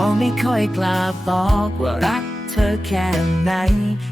ก็ไม่ค่อยกล้าบอกว่ารักเธอแค่ไหน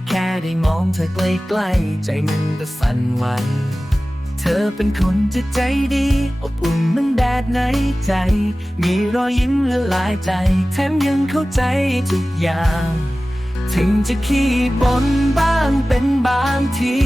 แค่ได้มองเธอใกล้ๆใจมันก็สั่นไหวเธอเป็นคนจิตใจดีอบอุ่นเหมันแดดในใจ มีรอยยิ้มละลายใจ แถมยังเข้าใจทุกอย่าง ถึงจะขี้บ่นบ้างเป็นบางที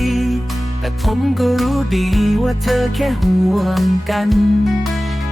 แต่ผมก็รู้ดีว่าเธอแค่ห่วงกัน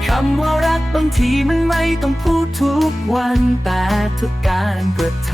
คำว่ารักบางทีมันไม่ต้องพูดทุกวันแต่ทุกการกระท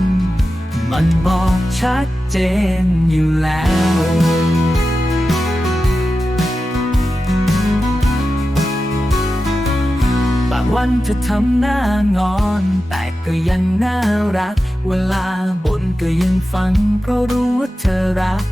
ำมันบอกชัดเจนอยู่แล้วบางวันเธอทำหน้างอน แต่ก็ยังน่ารัก เวลาบ่นก็ยังฟังเพราะรู้ว่าเธอรัก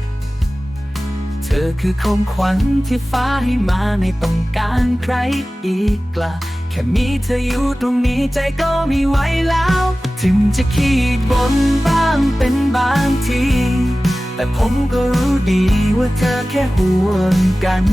ธอคือของขวัญที่ฟ้าให้มาไม่ต้องการใครอีกละแค่มีเธออยู่ตรงนี้ใจก็มีไว้แล้ว ถึงจะขี้บ่นบ้างเป็นบางที แต่ผมก็รู้ดีว่าเธอแค่ห่วงกัน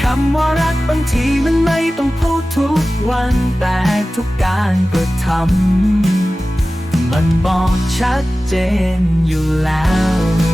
คำว่ารักบางทีมันไม่ต้องพูดทุกวันแต่ทุกการกระทำมันบอกชัดเจนอยู่แล้ว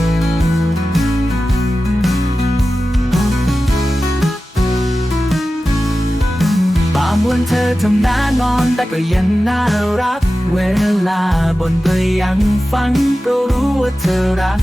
บางวันเธอทำหน้านอนแต่ก็ยังน่ารัก เวลาบนก็ยังฟังก็รู้ว่าเธอรัก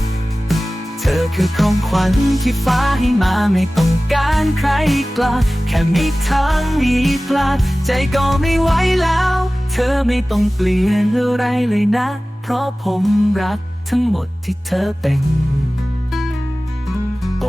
เธอคือของขวัญที่ฟ้าให้มาไม่ต้องการใครกล้าแค่มีทางมีพลาใจก็ไม่ไหวแล้ว เธอไม่ต้องเปลี่ยนอะไรเลยนะ เพราะผมรักทั้งหมดที่เธอเป็น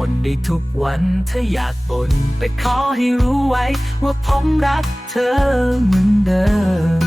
บ่นได้ทุกวันถ้าอยากบ่นแต่ขอให้รู้ไว้ ว่าผมรักเธอเหมือนเดิม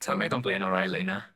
เธอไม่ต้องเปลี่ยนอะไรเลยนะ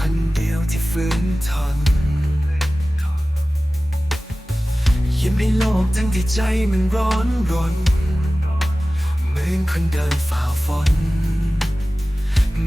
คนเดียวที่ฝืนทนยิ้มให้โลกทั้งที่ใจมันร้อนรนเหมือนคนเดินฝ่าฝน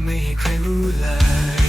ไม่ให้ใครรู้เลย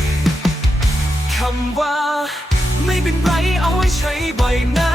คำว่า ไม่เป็นไรเอาไว้ใช้บ่อยนะ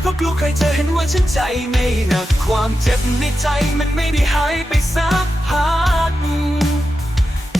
เพราะกลัวใครจะเห็นว่าฉันใจไม่หนักความเจ็บในใจมันไม่ได้หายไปสักพัก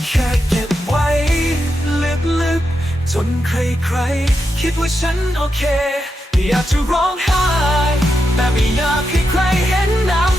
แค่ จนใครๆคิดว่าฉันโอเคอยากจะร้องไห้ แต่ไม่อยากให้ใครเห็นน้ำ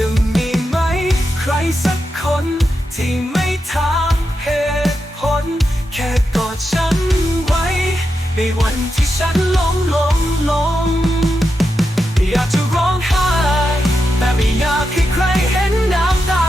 จะมีไหมใครสักคน ที่ไม่ถามเหตุผล แค่กอดฉันไว้ ในวันที่ฉันลงลงลงอยากจะร้องไห้แต่ไม่อยากให้ใครเห็นน้ำตา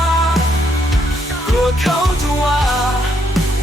กลัวเขาจะว่า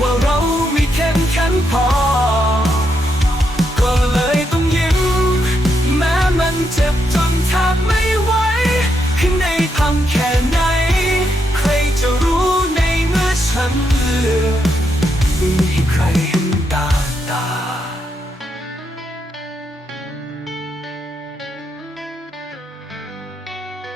ว่าเราไม่เข้มแข็งพอ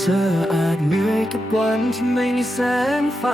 เธออาจเหนื่อยกับวันที่ไม่มีแสงไฟ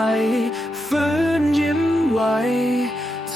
ฟื้นยิ้มไว้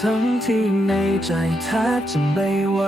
ทั้งที่ในใจแทบจะไม่ไหว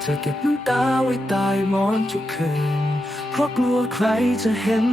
เธอเก็บน้ำตาไว้ใตายหมอนทุกคืน เพราะกลัวใครจะเห็น